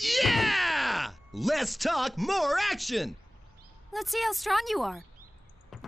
Yeah! Let's talk more action! Let's see how strong you are.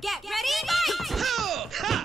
Get ready, fight!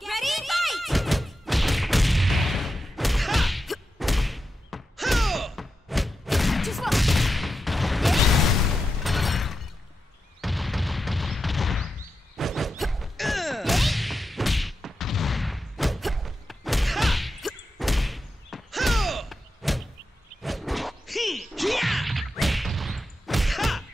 Get ready,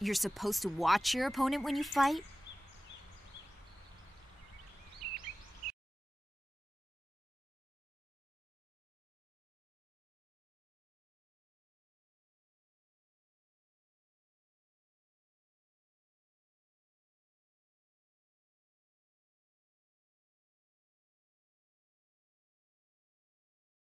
you're supposed to watch your opponent when you fight.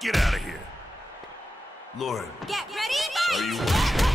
Get out of here. Lauren, Get ready, are you...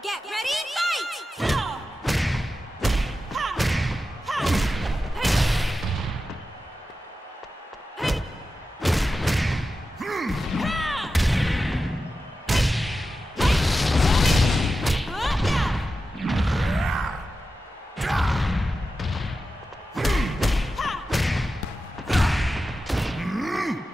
Get, ready, ready, fight! fight!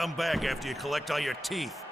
Come back after you collect all your teeth.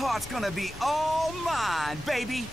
Heart's gonna be all mine, baby.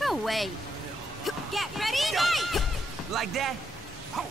Go away. Get ready, fight! Like that? No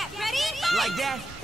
Get ready! Like that?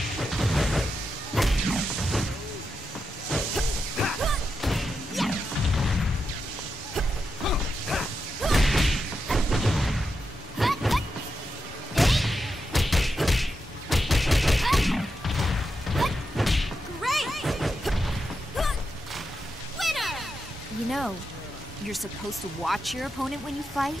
Supposed to watch your opponent when you fight,